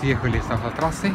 съехали с автотрассы.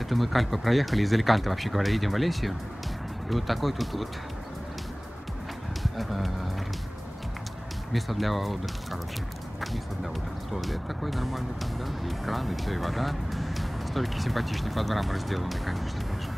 Это мы Кальпы проехали, из Аликанте, вообще говоря, едем в Валенсию. И вот такой тут вот э, место для отдыха, короче. Место для отдыха. Туалет такой нормальный там, да, и кран, и все, и вода. Столики симпатичные, под мрамор сделаны, конечно, тоже.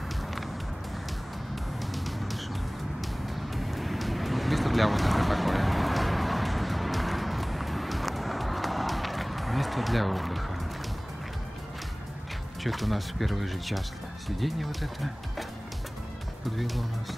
Место для отдыха такое. Место для отдыха. Что-то у нас в первый же час сиденье вот это подвело нас.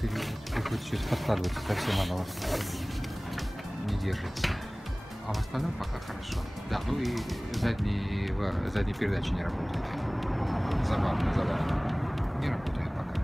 Приходится сейчас подкладываться, совсем оно не держится. А в остальном пока хорошо. Да, ну и задние, задние передачи не работают. Забавно, забавно. Не работает пока.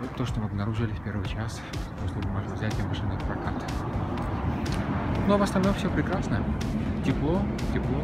Вот то, что мы обнаружили в первый час, после ма- взятия машины в прокат. Ну а в остальном все прекрасно. Тепло, тепло.